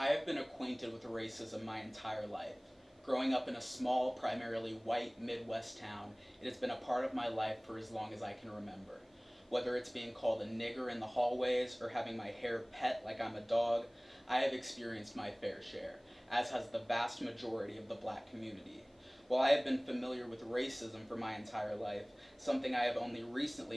I have been acquainted with racism my entire life. Growing up in a small, primarily white Midwest town, it has been a part of my life for as long as I can remember. Whether it's being called a nigger in the hallways or having my hair pet like I'm a dog, I have experienced my fair share, as has the vast majority of the black community. While I have been familiar with racism for my entire life, something I have only recently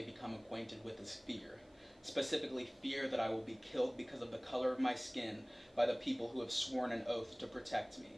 become acquainted with is fear specifically fear that I will be killed because of the color of my skin by the people who have sworn an oath to protect me.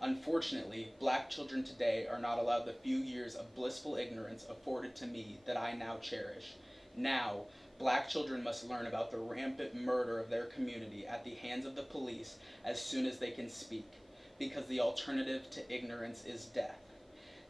Unfortunately, black children today are not allowed the few years of blissful ignorance afforded to me that I now cherish. Now, black children must learn about the rampant murder of their community at the hands of the police as soon as they can speak, because the alternative to ignorance is death.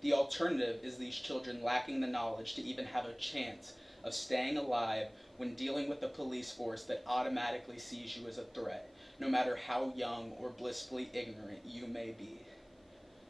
The alternative is these children lacking the knowledge to even have a chance of staying alive when dealing with a police force that automatically sees you as a threat, no matter how young or blissfully ignorant you may be.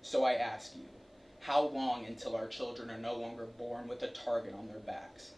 So I ask you, how long until our children are no longer born with a target on their backs?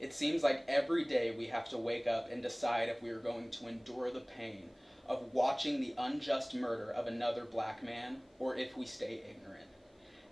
It seems like every day we have to wake up and decide if we are going to endure the pain of watching the unjust murder of another black man or if we stay ignorant.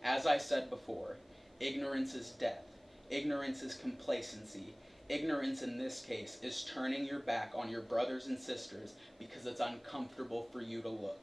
As I said before, ignorance is death. Ignorance is complacency, Ignorance in this case is turning your back on your brothers and sisters because it's uncomfortable for you to look.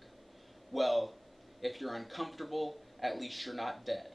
Well, if you're uncomfortable, at least you're not dead.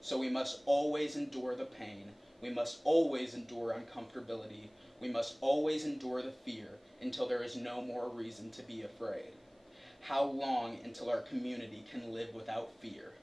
So we must always endure the pain. We must always endure uncomfortability. We must always endure the fear until there is no more reason to be afraid. How long until our community can live without fear?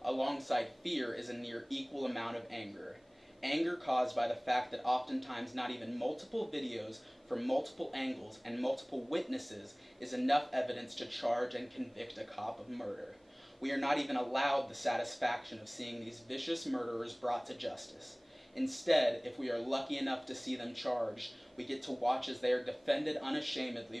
Alongside fear is a near equal amount of anger anger caused by the fact that oftentimes not even multiple videos from multiple angles and multiple witnesses is enough evidence to charge and convict a cop of murder. We are not even allowed the satisfaction of seeing these vicious murderers brought to justice. Instead, if we are lucky enough to see them charged, we get to watch as they are defended unashamedly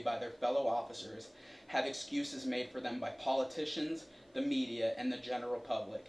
by their fellow officers, have excuses made for them by politicians, the media, and the general public.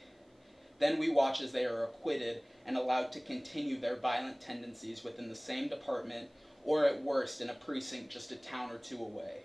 Then we watch as they are acquitted and allowed to continue their violent tendencies within the same department or at worst in a precinct just a town or two away.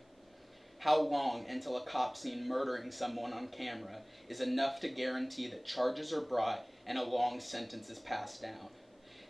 How long until a cop seen murdering someone on camera is enough to guarantee that charges are brought and a long sentence is passed down?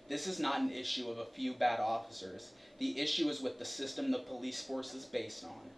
This is not an issue of a few bad officers. The issue is with the system the police force is based on.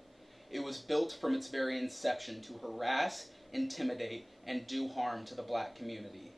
It was built from its very inception to harass intimidate, and do harm to the black community.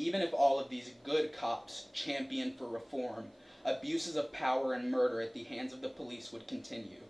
Even if all of these good cops champion for reform, abuses of power and murder at the hands of the police would continue.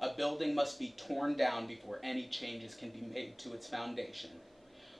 A building must be torn down before any changes can be made to its foundation.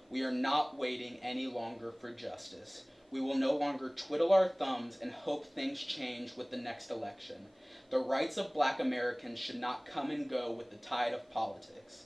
We are not waiting any longer for justice. We will no longer twiddle our thumbs and hope things change with the next election. The rights of black Americans should not come and go with the tide of politics.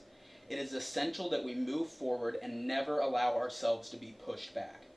It is essential that we move forward and never allow ourselves to be pushed back.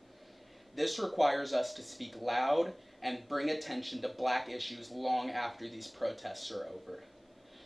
This requires us to speak loud and bring attention to black issues long after these protests are over.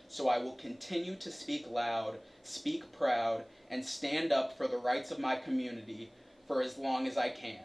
So I will continue to speak loud, speak proud, and stand up for the rights of my community for as long as I can.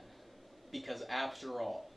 Because after all,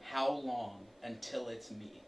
how long until it's me?